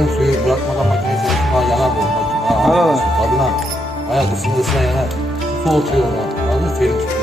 Sabun suyu bırakmadan makine çalışma yanar bu makine. Ha. Bayağı ısına ısına yanar. Su soğutuyor onu. Anladın mı? Serin tutuyor.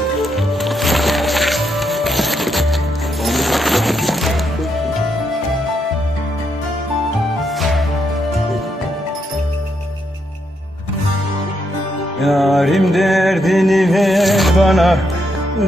Yarim derdini ver bana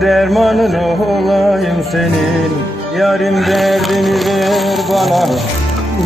Dermanın olayım senin Yarim derdini ver bana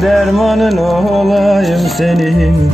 Dermanın olayım senin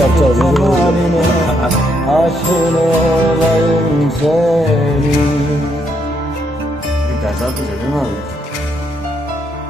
yapacağız. Cemaline Aşkın olayım senin Bir ders atacak değil mi abi?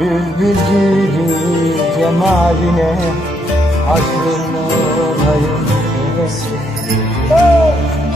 Bülbül gibi cemaline Aşkın olayım senin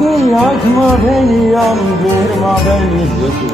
Yakma beni, yandırma beni.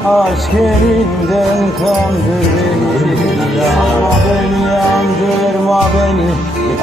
Aşk elinden kandır beni. Yakma beni, yandırma beni.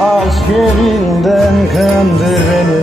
Aşk elinden kandır beni.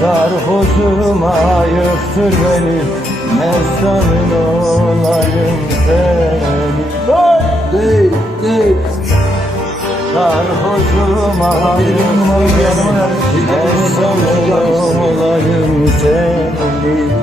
Sarhoşuma yıktır beni. Mestanın olayım seni Hey, hey. Sarhoşuma yıktır beni. Mestanın eterno meu.